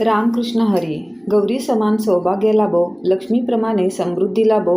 रामकृष्ण हरी गौरी समान सौभाग्य लाभो लक्ष्मीप्रमाणे समृद्धी लाभो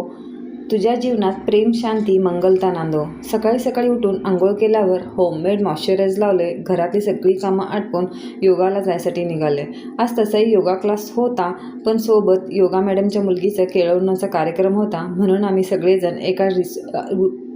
तुझ्या जीवनात प्रेम शांती मंगलता नांदो. सकाळी सकाळी उठून आंघोळ केल्यावर होममेड मॉइश्चरायज लावले घरातली सगळी कामं आटपून योगाला जायसाठी निघाले. आज तसाही योगा क्लास होता पण सोबत योगा मॅडमच्या मुलगीचा केळवण्याचा कार्यक्रम होता म्हणून आम्ही सगळेजण एका रिस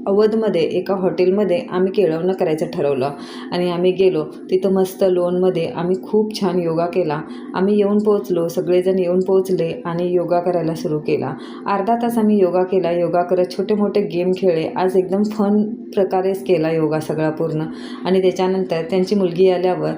अवधमध्ये एका हॉटेलमध्ये आम्ही केळवणं करायचं ठरवलं. आणि आम्ही गेलो. तिथं मस्त लोनमध्ये आम्ही खूप छान योगा केला. आम्ही येऊन पोहोचलो. सगळेजण येऊन पोहोचले आणि योगा करायला सुरू केला. अर्धा तास आम्ही योगा केला. योगा करत छोटे मोठे गेम खेळले. आज एकदम फन प्रकारेच केला योगा सगळा पूर्ण. आणि त्याच्यानंतर त्यांची मुलगी आल्यावर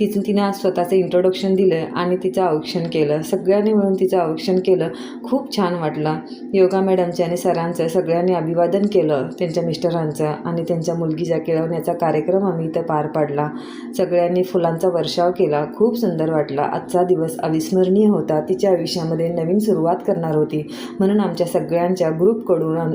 तिचं तिनं आज स्वतःचं इंट्रोडक्शन दिलं आणि तिचं औक्षण केलं. सगळ्यांनी मिळून तिचं औक्षण केलं. खूप छान वाटलं. योगा मॅडमचे आणि सरांचं सगळ्यांनी अभिवादन केलं. त्यांच्या मिस्टरांचा आणि त्यांच्या मुलगीचा केळवण्याचा कार्यक्रम आम्ही इथं पार पाडला. सगळ्यांनी फुलांचा वर्षाव केला. खूप सुंदर वाटला. आजचा दिवस अविस्मरणीय होता. तिच्या आयुष्यामध्ये नवीन सुरुवात करणार होती. म्हणून आमच्या सगळ्यांच्या ग्रुपकडून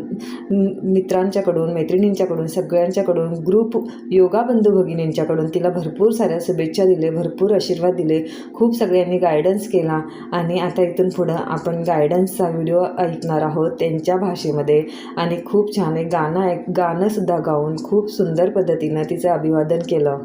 मित्रांच्याकडून मैत्रिणींच्याकडून सगळ्यांच्याकडून ग्रुप योगा बंधू भगिनींच्याकडून तिला भरपूर साऱ्या शुभेच्छा दिले भरपूर आशीर्वाद दिले. खूप सगळ्यांनी गायडन्स केला आणि आता इथून पुढं आपण गायडन्सचा व्हिडिओ ऐकणार आहोत त्यांच्या भाषेमध्ये. आणि खूप छान एक गाणं ऐक गाणंसुद्धा गाऊन खूप सुंदर पद्धतीनं तिचं अभिवादन केलं.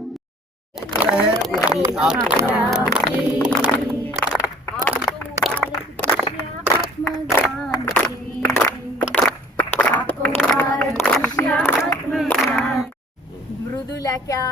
मृदुला क्या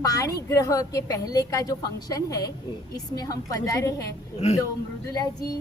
पाणी ग्रह के पहले का जो फंक्शन है इसमें हम पधारे हैं. तो मृदुला जी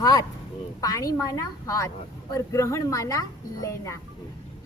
हाथ पानी माना हाथ और ग्रहण माना लेना.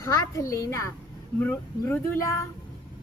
हाथ लेना. मृ- मृदुला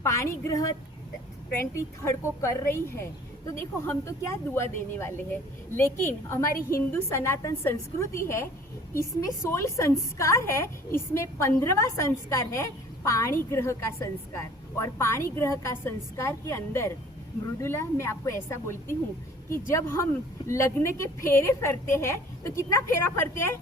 पानी ग्रह ट्वेंटी थर्ड को कर रही है. तो देखो हम तो क्या दुआ देने वाले हैं? लेकिन हमारी हिंदू सनातन संस्कृति है इसमें सोल संस्कार है इसमें पंद्रहवा संस्कार है पाणी ग्रह का संस्कार. और पाणी ग्रह का संस्कार के अंदर मृदुला मैं आपको ऐसा बोलती हूँ कि जब हम लग्न के फेरे फरते हैं तो कितना फेरा फरते हैं?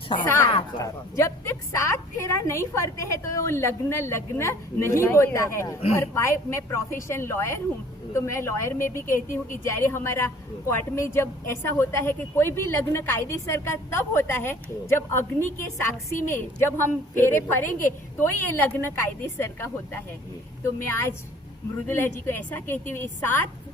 सात। जब तक सात फेरा नहीं फरते हैं तो वो लग्न लग्न नहीं होता। है। और बाय मैं प्रोफेशन लॉयर हूँ तो मैं लॉयर में भी कहती हूँ कि जયારે हमारा कोर्ट में जब ऐसा होता है कि कोई भी लग्न कायदे सर का तब होता है जब अग्नि के साक्षी में जब हम फेरे फरेंगे तो ये लग्न कायदे सर का होता है। तो मैं आज मृदुला जी को ऐसा कहते हुए साथ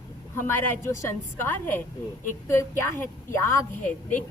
हमारा जो संस्कार है एक तो क्या है? त्याग है। देख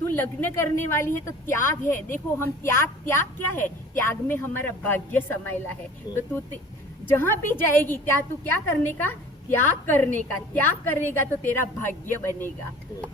तू लग्न करने वाली है तो त्याग है। देखो हम त्याग त्याग क्या है? त्याग में हमारा भाग्य समायला है। तो तू जहाँ भी जाएगी त्या तू क्या करने का त्याग करने का त्याग करेगा तो तेरा भाग्य बनेगा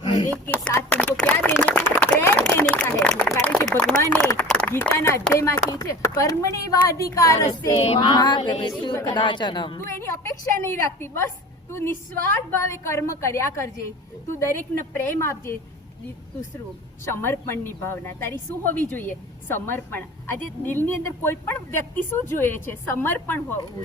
हर एक के साथ तुमको क्या देने का है प्रेम देने का है कारण કે ભગવાને ગીતાના અધ્યાયમાં કહ્યું છે કર્મણેવાધિકાર હસ્તે મહાફલેષુ કદાચનમ. તું એની અપેક્ષા નહીં રાખતી બસ તું નિસ્વાર્થ ભાવે કર્મ કર્યા કરજે તું દરેકને પ્રેમ આપજે દી- દૂસરું, સમર્પણની ભાવના. તારી શું હોવી જોઈએ? સમર્પણ. આજે દિલની અંદર કોઈ પણ વ્યક્તિ શું જોઈએ છે? સમર્પણ હોવું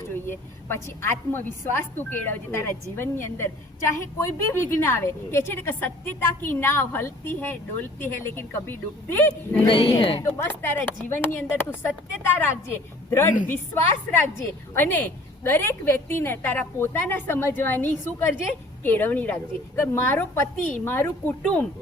જોઈએ. પછી આત્મવિશ્વાસ તું કેળવજે તારા જીવનની અંદર. ચાહે કોઈ બી વિઘ્ન આવે, કે છે ને કે સત્યતા કી નાવ હલતી હૈ, ડોલતી હૈ, લેકિન કભી ડૂબતી નહીં હૈ. તો બસ તારા જીવનની અંદર તું સત્યતા રાખજે, દ્રઢ વિશ્વાસ રાખજે અને દરેક વ્યક્તિને તારા પોતાના સમજવાની શું કરજે? કેળવણી રાખજે. કે મારો પતિ, મારું કુટુંબ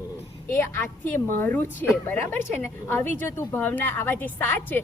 એ આથી મારું છે બરાબર છે ને આવી જો તું ભાવના, આવા જે સાત છે,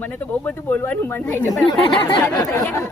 મને તો બહુ બધું બોલવાનું મન થાય છે.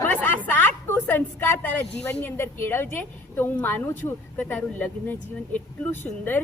બસ આ સાત તું સંસ્કાર તારા જીવનની અંદર કેળવજે તો હું માનું છું કે તારું લગ્ન જીવન એટલું સુંદર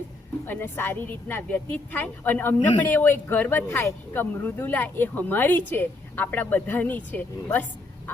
અને સારી રીતના વ્યતીત થાય અને અમને પણ એવો એક ગર્વ થાય કે મૃદુલા એ અમારી છે, આપણા બધાની છે બસ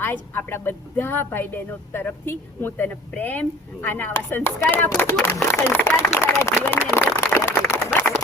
આજ આપણા બધા ભાઈ બહેનો તરફથી હું તને પ્રેમ, આના આવા સંસ્કાર આપું છું સંસ્કારથી તારા જીવનની અંદર.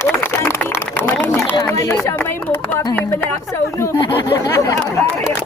Post candy. Ano siya, may mupa. Pwede ba lang sa ulo?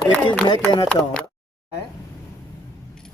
Ikignay ka na to.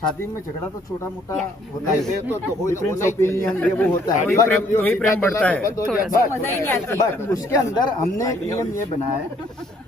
शादी में झगड़ा तो छोटा मोटा होता है डिफरेंस ओपिनियन ये वो होता है। वही प्रेम बढ़ता है। बट उसके अंदर हमने नियम ये बनाया है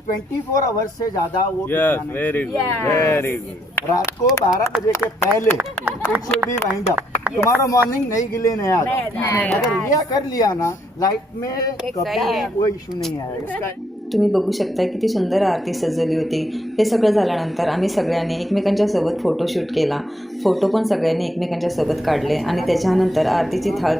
ट्वेंटी फोर आवर्स से ज़्यादा वो yes very good very good रात को 12 बजे के पहले it should be wind up tomorrow morning नहीं गिले नया नया अगर ये कर लिया ना लाइफ में कभी कोई इशू नहीं आएगा। तुम्ही बघू शकता किती सुंदर आरती सजवली होती. हे सगळं झाल्यानंतर आम्ही सगळ्यांनी एकमेकांच्या सोबत फोटोशूट केला. फोटो पण सगळ्यांनी एकमेकांच्या सोबत काढले आणि त्याच्यानंतर आरतीची थाळ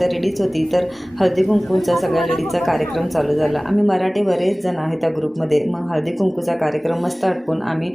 तर रेडीच होती तर हळदी कुंकूचा सगळ्या लेडीजचा कार्यक्रम चालू झाला. आम्ही मराठी बरेच जण आहे त्या ग्रुपमध्ये मग हळदी कुंकूचा कार्यक्रम मस्त आटपून आम्ही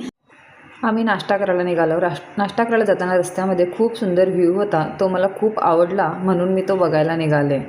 आम्ही नाश्ता करायला निघालो. राश नाश्ता करायला जाताना रस्त्यामध्ये खूप सुंदर व्ह्यू होता. तो मला खूप आवडला म्हणून मी तो बघायला निघाले.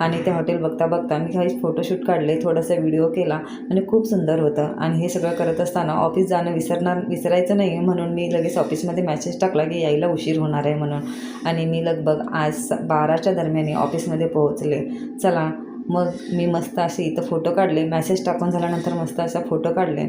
आणि ते हॉटेल बघता बघता मी काही फोटोशूट काढले थोडासा व्हिडिओ केला आणि खूप सुंदर होतं. आणि हे सगळं करत असताना ऑफिस जाणं विसरणार विसरायचं नाही म्हणून मी लगेच ऑफिसमध्ये मेसेज टाकला की यायला उशीर होणार आहे म्हणून. आणि मी लगभग आज स- बाराच्या दरम्यान ऑफिसमध्ये पोहोचले. चला मग मी मस्त असे इथं फोटो काढले मॅसेज टाकून झाल्यानंतर मस्त असा फोटो काढले.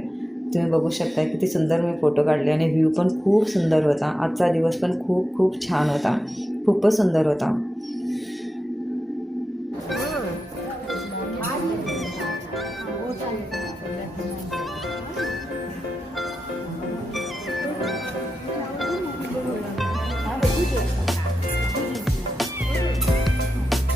तुम्ही बघू शकता किती सुंदर मी फोटो काढले आणि व्ह्यू पण खूप सुंदर होता. आजचा दिवस पण खूप खूप छान होता. खूपच सुंदर होता.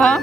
हाँ?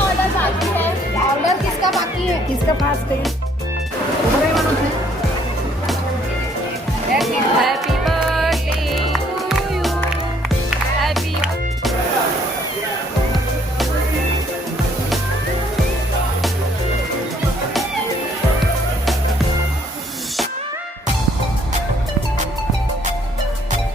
ऑर्डर बाकी है ऑर्डर किसका बाकी है? किसका पास हैप्पी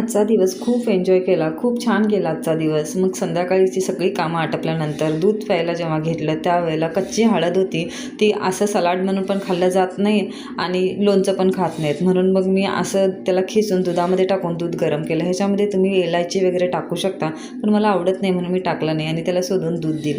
आजचा दिवस खूप एन्जॉय केला खूप छान गेला आजचा दिवस. मग संध्याकाळीची सगळी कामं आटपल्यानंतर दूध प्यायला जेव्हा घेतलं त्यावेळेला कच्ची हळद होती. ती असं सलाड म्हणून पण खाल्लं जात नाही आणि लोणचं पण खात नाहीत. म्हणून मग मी असं त्याला खिसून दुधामध्ये टाकून दूध गरम केलं. ह्याच्यामध्ये तुम्ही इलायची वगैरे टाकू शकता पण मला आवडत नाही म्हणून मी टाकलं नाही आणि त्याला शोधून दूध दिलं.